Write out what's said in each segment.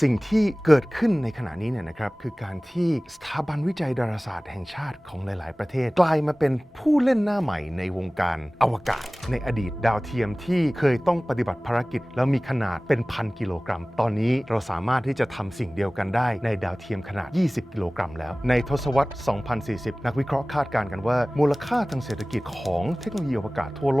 สิ่งที่เกิดขึ้นในขณะนี้เนี่ยนะครับคือการที่สถาบันวิจัยดาราศาสตร์แห่งชาติของหลาย ๆ ประเทศ กลายมาเป็นผู้เล่นหน้าใหม่ในวงการอวกาศ ในอดีตดาวเทียมที่เคยต้องปฏิบัติภารกิจ แล้วมีขนาดเป็นพันกิโลกรัม ตอนนี้เราสามารถที่จะทำสิ่งเดียวกันได้ในดาวเทียมขนาด 20 กิโลกรัมแล้ว ในทศวรรษ 2040 นักวิเคราะห์คาดการณ์กันว่า มูลค่าทางเศรษฐกิจของเทคโนโลยีอวกาศทั่วโ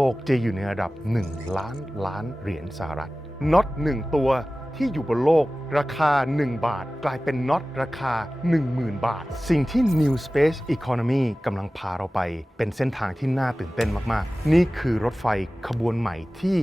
ลกจะอยู่ในระดับ 1 ล้านล้านเหรียญสหรัฐน็อต1ตัว ที่อยู่บนโลกราคา 1 บาท กลายเป็นน็อตราคา 10,000 บาท สิ่งที่ New Space Economy กำลังพาเราไป เป็นเส้นทางที่น่าตื่นเต้นมาก ๆ นี่คือรถไฟขบวนใหม่ที่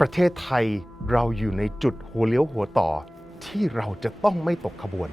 ประเทศไทยเราอยู่ในจุดหัวเลี้ยวหัวต่อที่เราจะต้องไม่ตกขบวน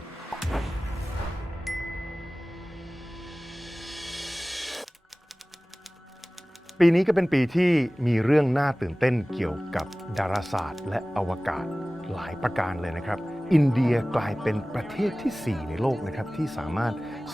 ปีนี้ก็เป็นปีที่มีเรื่องน่าตื่นเต้นเกี่ยวกับดาราศาสตร์ และอวกาศหลายประการเลยนะครับ อินเดียกลายเป็นประเทศที่ 4 ในโลกนะครับ ที่สามารถ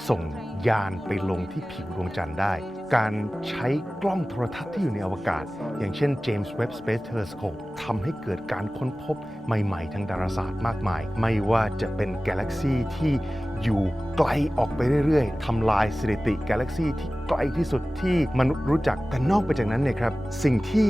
ส่งยานไปลงที่ผิวดวงจันทร์ได้ การใช้กล้องโทรทัศน์ที่อยู่ในอวกาศ อย่างเช่น James Webb Space Telescope ทำให้เกิดการค้นพบใหม่ ๆ ทางดาราศาสตร์มากมาย ไม่ว่าจะเป็นกาแล็กซีที่อยู่ไกลออกไปเรื่อย ๆ ทำลายสถิติกาแล็กซีที่ไกลที่สุดที่มนุษย์รู้จักแต่นอกไปจากนั้นเนี่ยครับสิ่งที่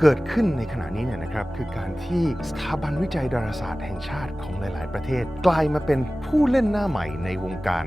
เกิดขึ้นในขณะนี้เนี่ยนะครับคือการที่สถาบันวิจัยดาราศาสตร์แห่งชาติของหลาย ๆ ประเทศ กลายมาเป็นผู้เล่นหน้าใหม่ในวงการ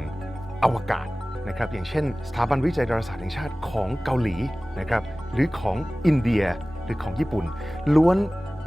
อวกาศนะครับอย่างเช่น สถาบันวิจัยดาราศาสตร์แห่งชาติของเกาหลีนะครับหรือของอินเดียหรือของญี่ปุ่น ล้วน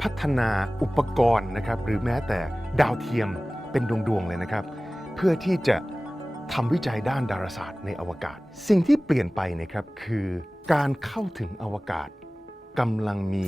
พัฒนาอุปกรณ์นะครับหรือแม้แต่ดาวเทียมเป็นดวง ๆ เลยนะครับ เพื่อที่จะทำวิจัยด้านดาราศาสตร์ในอวกาศ สิ่งที่เปลี่ยนไปนะครับคือการเข้าถึงอวกาศ กำลังมี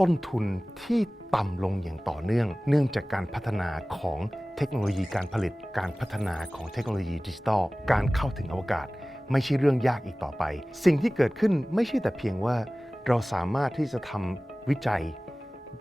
ต้นทุนที่ต่ำลงอย่างต่อเนื่อง เนื่องจากการพัฒนาของเทคโนโลยีการผลิต การพัฒนาของเทคโนโลยีดิจิทัล การเข้าถึงอวกาศ ไม่ใช่เรื่องยากอีกต่อไป สิ่งที่เกิดขึ้นไม่ใช่แต่เพียงว่า เราสามารถที่จะทำวิจัย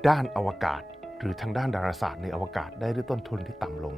ด้านอวกาศ หรือทางด้านดาราศาสตร์ในอวกาศได้ด้วยต้นทุนที่ต่ำลง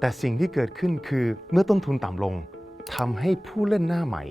แต่สิ่งที่เกิดขึ้นคือเมื่อต้นทุนต่ำลงทำให้ผู้เล่นหน้าใหม่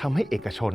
ทำให้เอกชน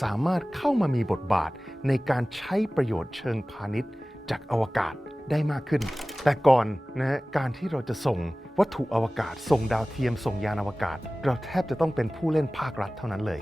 สามารถเข้ามามีบทบาทในการใช้ประโยชน์เชิงพาณิชย์จากอวกาศได้มากขึ้น แต่ก่อนนะการที่เราจะส่งวัตถุอวกาศ ส่งดาวเทียม ส่งยานอวกาศ เราแทบจะต้องเป็นผู้เล่นภาครัฐเท่านั้นเลย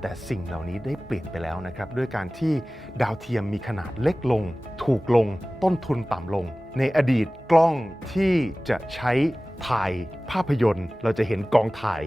แต่สิ่งเหล่านี้ได้เปลี่ยนไปแล้วนะครับ ด้วยการที่ดาวเทียมมีขนาดเล็กลง ถูกลง ต้นทุนต่ำลง ในอดีตกล้องที่จะใช้ถ่ายภาพยนตร์ เราจะเห็นกองถ่าย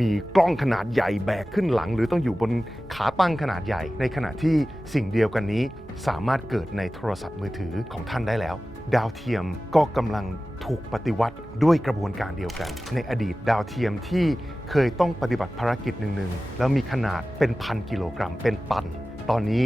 มีกล้องขนาดใหญ่แบกขึ้นหลัง หรือต้องอยู่บนขาตั้งขนาดใหญ่ ในขณะที่สิ่งเดียวกันนี้สามารถเกิดในโทรศัพท์มือถือของท่านได้แล้ว ดาวเทียมก็กำลังถูกปฏิวัติด้วยกระบวนการเดียวกัน ในอดีตดาวเทียมที่เคยต้องปฏิบัติภารกิจหนึ่งๆแล้วมีขนาดเป็นพันกิโลกรัม เป็นตัน ตอนนี้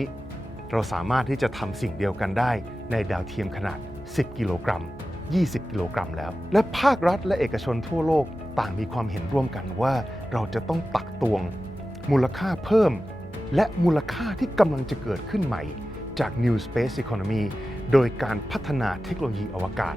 เราสามารถที่จะทำสิ่งเดียวกันได้ในดาวเทียมขนาด 10 กิโลกรัม 20 กิโลกรัมแล้ว และภาครัฐและเอกชนทั่วโลกต่างมีความเห็นร่วมกันว่าเราจะต้องตักตวง มูลค่าเพิ่ม และมูลค่าที่กำลังจะเกิดขึ้นใหม่ จาก New Space Economy โดยการพัฒนาเทคโนโลยีอวกาศ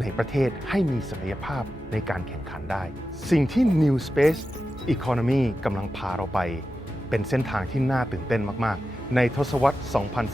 ในประเทศให้มีศักยภาพในการแข่งขันได้ สิ่งที่ New Space Economy กำลังพาเราไป เป็นเส้นทางที่น่าตื่นเต้นมาก ๆ ในทศวรรษ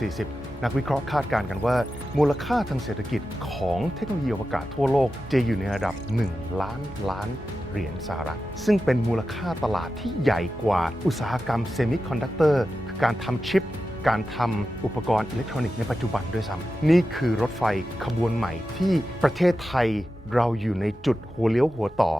2040 นักวิเคราะห์คาดการณ์กันว่า มูลค่าทางเศรษฐกิจของเทคโนโลยีอวกาศทั่วโลกจะอยู่ในระดับ 1 ล้านล้านเหรียญสหรัฐ ซึ่งเป็นมูลค่าตลาดที่ใหญ่กว่าอุตสาหกรรมเซมิคอนดักเตอร์คือการทำชิป การทำอุปกรณ์อิเล็กทรอนิกส์ในปัจจุบันด้วยซ้ำนี่คือรถไฟขบวนใหม่ที่ประเทศไทยเราอยู่ในจุดหัวเลี้ยวหัวต่อ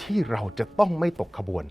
ที่เราจะต้องไม่ตกขบวน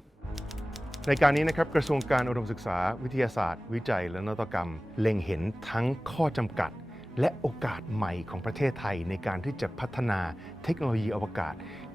ในการนี้นะครับกระทรวงการอุดมศึกษา วิทยาศาสตร์ วิจัย และนวัตกรรม เล็งเห็นทั้งข้อจำกัด และโอกาสใหม่ของประเทศไทยในการที่จะพัฒนาเทคโนโลยีอวกาศ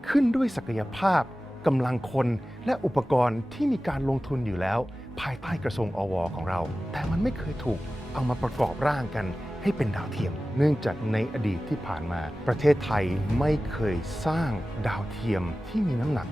ขึ้นด้วยศักยภาพกำลังคน และอุปกรณ์ที่มีการลงทุนอยู่แล้ว ภายใต้กระทรวงอวของเรา แต่มันไม่เคยถูกเอามาประกอบร่างกันให้เป็นดาวเทียม เนื่องจากในอดีตที่ผ่านมา ประเทศไทยไม่เคยสร้างดาวเทียมที่มีน้ำหนัก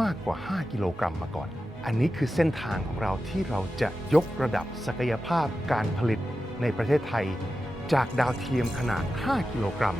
มากกว่า 5 กิโลกรัมมาก่อน อันนี้คือเส้นทางของเราที่เราจะยกระดับศักยภาพการผลิตในประเทศไทย จากดาวเทียมขนาด 5 กิโลกรัม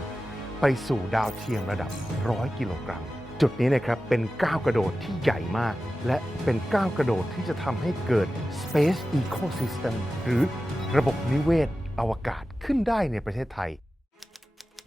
ไปสู่ดาวเทียมระดับ 100 กิโลกรัม จุดนี้นะครับเป็นก้าวกระโดดที่ใหญ่มาก และเป็นก้าวกระโดดที่จะทำให้เกิด Space Ecosystem หรือระบบนิเวศอวกาศขึ้นได้ในประเทศไทย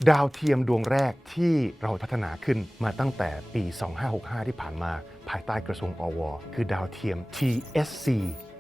ดาวเทียมดวงแรกที่เราพัฒนาขึ้นมาตั้งแต่ปี 2565 ที่ผ่านมาภายใต้กระทรวงอว คือดาวเทียม TSC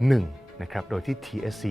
1นะครับ โดยที่ TSC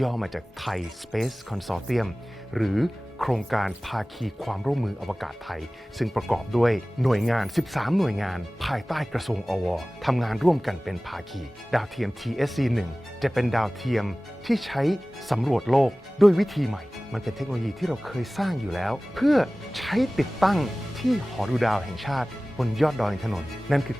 ย่อมาจาก Thai Space Consortium หรือ โครงการภาคีความร่วมมืออวกาศไทย ซึ่งประกอบด้วยหน่วยงาน 13 หน่วยงาน ภายใต้กระทรวงอวทำงานร่วมกันเป็นภาคี ดาวเทียม TSC 1 จะเป็นดาวเทียมที่ใช้สำรวจโลกด้วยวิธีใหม่ มันเป็นเทคโนโลยีที่เราเคยสร้างอยู่แล้ว เพื่อใช้ติดตั้ง ที่หอดูดาวแห่งชาติบนยอดดอยอินทนนท์นั่นคือ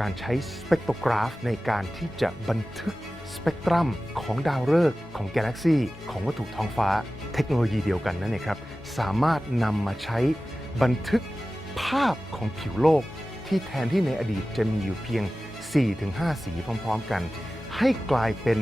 การใช้สเปกโทรกราฟในการที่จะบันทึกสเปกตรัมของดาวฤกษ์ของกาแล็กซีของวัตถุท้องฟ้าเทคโนโลยีเดียวกันนั่นเองครับ สามารถนำมาใช้บันทึกภาพของผิวโลกที่แทนที่ในอดีตจะมีอยู่เพียง 4-5 สีพร้อม ๆ กัน ให้กลายเป็น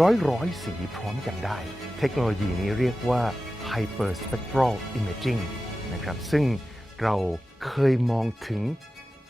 ร้อยร้อยๆสีพร้อมกันได้ เทคโนโลยีนี้เรียกว่า hyperspectral imaging นะครับซึ่งเรา เคยมองถึง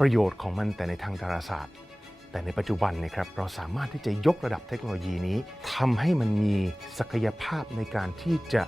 ประโยชน์ของมันแต่ในทางดาราศาสตร์ แต่ในปัจจุบันเนะครับเราสามารถที่จะยกระดับเทคโนโลยีนี้ทำให้มันมีศักยภาพในการที่จะ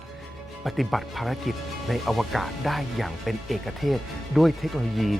ปฏิบัติภารกิจในอวกาศได้อย่างเป็นเอกเทศ ด้วยเทคโนโลยี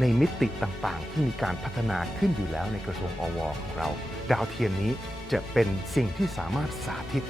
ในมิติต่างๆ ที่มีการพัฒนาขึ้นอยู่แล้วในกระทรวงอวของเรา ดาวเทียมนี้จะเป็นสิ่งที่สามารถสาธิต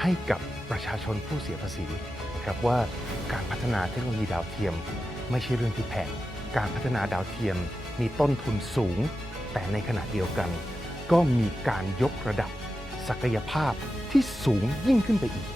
ให้กับประชาชนผู้เสียภาษีนะครับว่าการพัฒนาเทคโนโลยีดาวเทียม ไม่ใช่เรื่องที่แพงการพัฒนาดาวเทียมมีต้นทุนสูง แต่ในขณะเดียวกัน ก็มีการยกระดับ ศักยภาพที่สูงยิ่งขึ้นไปอีก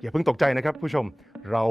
อย่าเพิ่งตกใจนะครับผู้ชมเรา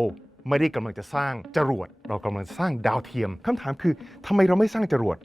ไม่ได้กำลังจะสร้างจรวด เรากำลังสร้างดาวเทียมคำถามคือทำไมเราไม่สร้างจรวด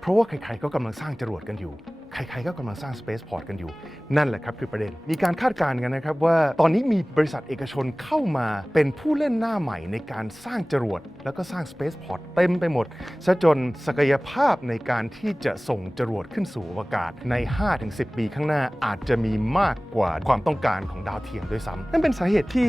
เพราะว่าใครๆก็กำลังสร้างจรวดกันอยู่ ใครๆก็กำลังสร้าง Space Port กันอยู่ นั่นแหละครับคือประเด็น มีการคาดการณ์กันนะครับว่าตอนนี้มีบริษัทเอกชนเข้ามาเป็นผู้เล่นหน้าใหม่ในการสร้างจรวด แล้วก็สร้าง Space Port เต็มไปหมดซะจนศักยภาพในการที่จะส่งจรวดขึ้นสู่อวกาศใน 5-10 ปีข้างหน้าอาจจะมีมากกว่าความต้องการของดาวเทียมด้วยซ้ำนั่นเป็นสาเหตุที่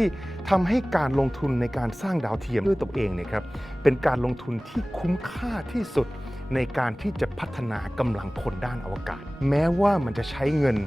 ทำให้การลงทุนในการสร้างดาวเทียมด้วยตัวเองเนี่ยครับเป็นการลงทุนที่คุ้มค่าที่สุด ในการที่จะพัฒนากำลังคนด้านอวกาศ แม้ว่ามันจะใช้เงิน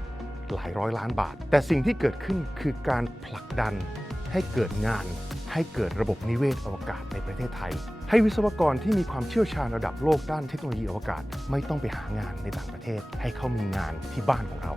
หลายร้อยล้านบาท แต่สิ่งที่เกิดขึ้นคือการผลักดันให้เกิดงาน ให้เกิดระบบนิเวศอวกาศในประเทศไทย ให้วิศวกรที่มีความเชี่ยวชาญระดับโลกด้านเทคโนโลยีอวกาศ ไม่ต้องไปหางานในต่างประเทศ ให้เขามีงานที่บ้านของเรา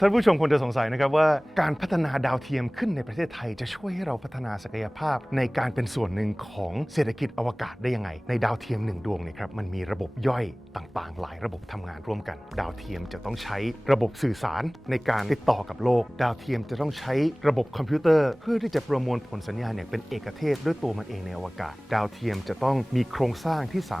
ท่านผู้ชมคงจะสงสัยนะครับว่าการพัฒนาดาวเทียมขึ้นในประเทศไทย จะช่วยให้เราพัฒนาศักยภาพในการเป็นส่วนหนึ่งของเศรษฐกิจอวกาศได้ยังไง ในดาวเทียมหนึ่งดวงเนี่ยครับมันมีระบบย่อยต่างๆ หลายระบบทำงานร่วมกัน ดาวเทียมจะต้องใช้ระบบสื่อสารในการติดต่อกับโลก ดาวเทียมจะต้องใช้ระบบคอมพิวเตอร์ เพื่อที่จะประมวลผลสัญญาณอย่างเป็นเอกเทศด้วยตัวมันเองในอวกาศ ดาวเทียมจะต้องมีโครงสร้างที่สา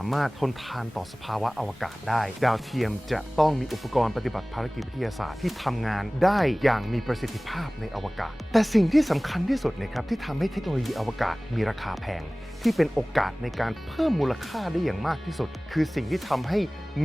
มารถทนทานต่อสภาวะอวกาศได้ ดาวเทียมจะต้องมีอุปกรณ์ปฏิบัติภารกิจวิทยาศาสตร์ที่ทำงานได้อย่างมีประสิทธิภาพในอวกาศ แต่สิ่งที่สำคัญที่สุดนะครับที่ทำให้เทคโนโลยีอวกาศมีราคาแพง ที่เป็นโอกาสในการเพิ่มมูลค่าได้อย่างมากที่สุด คือสิ่งที่ทำให้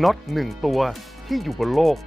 น็อต1ตัวที่อยู่บนโลก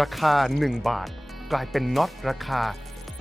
ราคา 1 บาท กลายเป็นน็อตราคา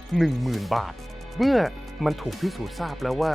10,000 บาท เมื่อมันถูกพิสูจน์ทราบแล้วว่า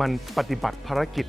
มันปฏิบัติภารกิจ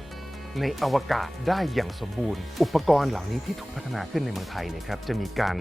ในอวกาศได้อย่างสมบูรณ์ อุปกรณ์เหล่านี้ที่ถูกพัฒนาขึ้นในเมืองไทยนยครับจะมีการ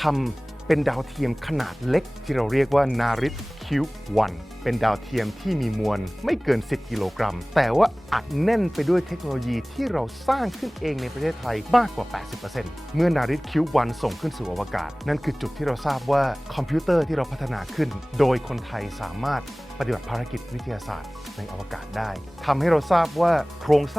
ทำ เป็นดาวเทียมขนาดเล็กที่เราเรียกว่านาริ c คิววันเป็นดาวเทียมที่มีมวลไม่เกิน 10 กิโลกรัม แต่ว่าอัดแน่นไปด้วยเทคโนโลยีที่เราสร้างขึ้นเองในประเทศไทยมากกว่า 80%เมื่อนาริ c คิววันส่งขึ้นสู่อวกาศ นั่นคือจุดที่เราทราบว่าคอมพิวเตอร์ที่เราพัฒนาขึ้น โดยคนไทยสามารถปฏิบัติภารกิจวิทยาศาสตร์ในอวกาศได้ทำให้เราทราบว่าโครงส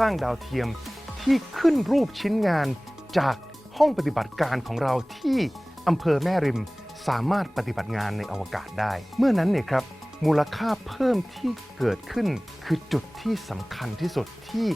ร้างดาวเทียมที่ขึ้นรูปชิ้นงานจากห้องปฏิบัติการของเราที่ อำเภอแม่ริมสามารถปฏิบัติงานในอวกาศได้ เมื่อนั้นเนี่ยครับมูลค่าเพิ่มที่เกิดขึ้นคือจุดที่สำคัญที่สุดที่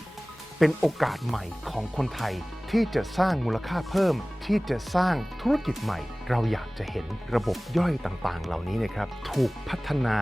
เป็นโอกาสใหม่ของคนไทย ที่จะสร้างมูลค่าเพิ่ม ที่จะสร้างธุรกิจใหม่ เราอยากจะเห็นระบบย่อยต่างๆ เหล่านี้นะครับ ถูกพัฒนา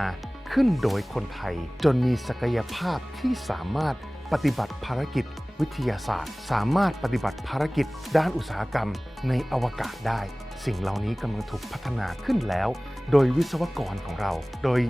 ขึ้นโดยคนไทย จนมีศักยภาพที่สามารถปฏิบัติภารกิจวิทยาศาสตร์ สามารถปฏิบัติภารกิจด้านอุตสาหกรรมในอวกาศได้ สิ่งเหล่านี้กำลังถูกพัฒนาขึ้นแล้ว โดยวิศวกรของเรา โดย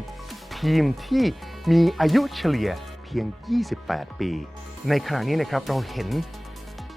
ทีมที่มีอายุเฉลี่ยเพียง 28 ปี ในขณะนี้นะครับเราเห็น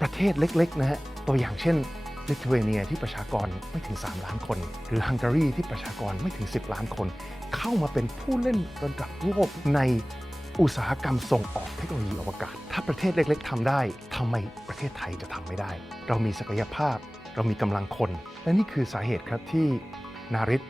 ประเทศเล็กๆนะฮะตัวอย่างเช่นลิทัวเนียที่ประชากรไม่ถึง 3 ล้านคน หรือฮังการีที่ประชากรไม่ถึง 10 ล้านคน เข้ามาเป็นผู้เล่นระดับโลกในอุตสาหกรรมส่งออกเทคโนโลยีอวกาศ ถ้าประเทศเล็กๆทำได้ทำไมประเทศไทยจะทำไม่ได้ เรามีศักยภาพ เรามีกำลังคน และนี่คือสาเหตุครับที่นาริต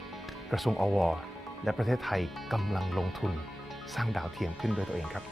กระทรวงอวและประเทศไทยกำลังลงทุน สร้างดาวเทียมขึ้นด้วยตัวเองครับ